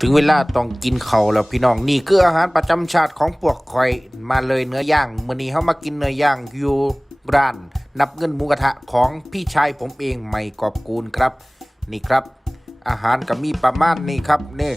ถึงเวลาต้องกินเขาแล้วพี่น้องนี่คืออาหารประจำชาติของพวกคอยมาเลยเนื้อย่างมื้อนี้เขามากินเนื้อย่างอยู่ร้าน นับเงินหมูกระทะของพี่ชายผมเองไม่กอบกูลครับ นี่ครับ อาหารก็มีประมาณนี้ครับนี่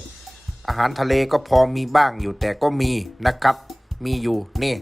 อาหารทะเลก็พอมีบ้างอยู่แต่ก็มีนะครับ มีอยู่นี่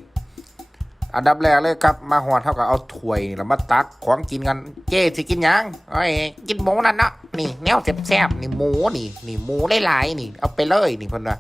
อันดับแรกเลยครับมาหอดเท่ากับเอาถ้วยแล้วมาตักของกินกันเจ๊สิกินยังไอ้กินหมูนั่นเนาะนี่แนวแซ่บๆนี่หมูนี่ นี่หมูหลายๆนี่ เอาไปเลยนี่เพิ่นว่า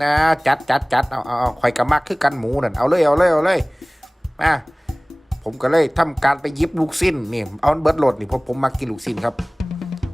นะจัดจัดจัดเอาเอาเอาข่อยกระมักคือกันหมูนั่นเอาเลยเอาเลยเอาเลยมาผมก็เลยทำการไปยิบลูกสิ้นนี่เอาเบิร์ดโหลดนี่เพราะผมมากินลูกสิ้นครับ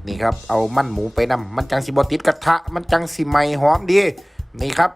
นี่ครับ เอามันหมูไปนำมันจังสิบติดกระทะ มันจังสิไหมหอมดี นี่ครับ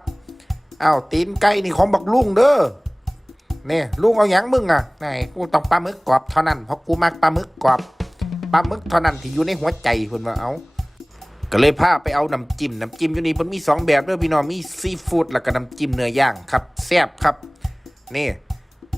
เอาตีนไก่นี่ของบักลุงเด้อ นี่ลุงเอาหยังมึงอะไหนกูต้องปลาหมึกกรอบเท่านั้นเพราะกูมักปลาหมึกกรอบปลาหมึกเท่านั้นที่อยู่ในหัวใจเพิ่นว่าเอาก็เลยพาไปเอาน้ำจิ้มน้ำจิ้มอยู่นี่มันมีสองแบบด้อพี่น้องมีซีฟู้ดแล้วก็น้ำจิ้มเนื้อย่างครับแซ่บครับ นี่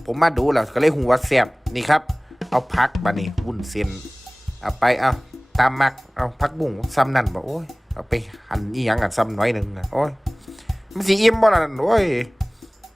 ผมมาดูแล้วก็เลยหูว่าแซ่บนี่ครับ เอาพักบานี่วุ้นเส้นเอาไปเอาตามมักเอาพักบุ้งซ้ำนั่นบอกโอ้ยเอาไปหั่นอีหยังกันซ้ำน้อยหนึ่งนะโอ้ยมันสีอิ่มบ่ล่ะนั่นโอ้ย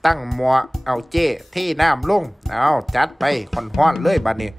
ตั้งหมอเอาเจ้ที่น้ำลงเอาจัดไปคอนห้อนเลยบัดนี้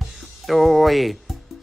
โอ้ย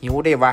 หิวได้วะ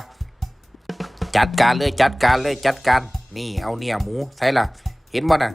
จัดการเลยจัดการเลยจัดการ นี่เอาเนี่ยหมูใส่ละเห็นบ่น่ะ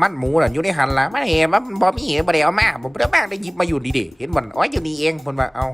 มันหมูน่ะอยู่ในหันละมันเห็นมันบ่มีบ่ได้เอามาบ่ได้มาได้หยิบมาอยู่ดีดิเห็นมันอ๋ออยู่นี่เองเพิ่นว่าเอา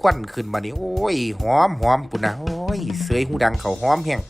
ควันขึ้นมานี่โอ้ยหอมหอมปุ่นนะโอ้ยเสยหูดังเขาหอมแห้ง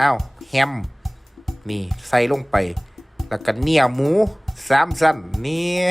อ้าวแฮมนี่ใส่ลงไป แล้วก็เนี่ยหมู สามสั้นเนี่ย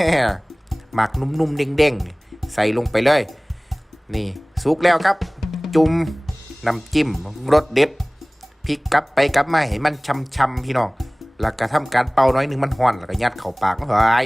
หมักนุ่มๆเด้งๆ ใส่ลงไปเลย นี่สุกแล้วครับ จุ่มน้ำจิ้มรสเด็ดพริกกลับไปกลับมาให้มันช่ำๆพี่น้องแล้วก็ทำการเป่าน้อยหนึ่งมันห่อนแล้วก็ยัดเข้าปากหาย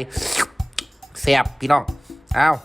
แซ่บพี่น้องอ้าว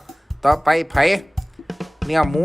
ต่อไปไผเนี่ยหมู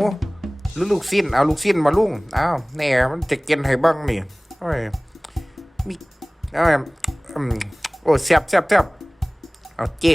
หรือลูกสิ้นเอาลูกสิ้นมาลุงอ้าวแน่มันจะกินให้บ้างนี่โอ้ยมีเอ้ยอืมโอ้แซ่บแซ่บแซ่บ เอาเจ๊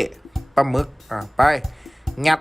ปลาหมึก อ่าไป งัด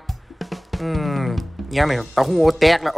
อืมยังไงเต้าหู้แตกแล้ว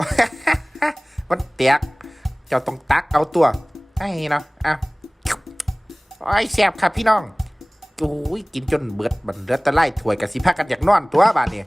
มันแตก เจ้าต้องตักเอาตัว ไอ้เนาะอะไอ้แซ่บครับพี่น้องโอ้ยกินจนเบิดบันเลือดตะไลถ้วยกับสิพักกันอยากนอนตัวบานนี่